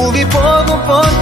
Pule pouco, pouco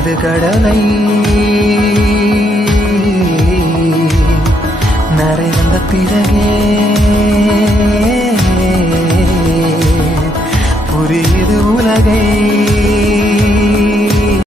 இது கடலை. நரை வந்த பிறகே. புரியுது உலகை.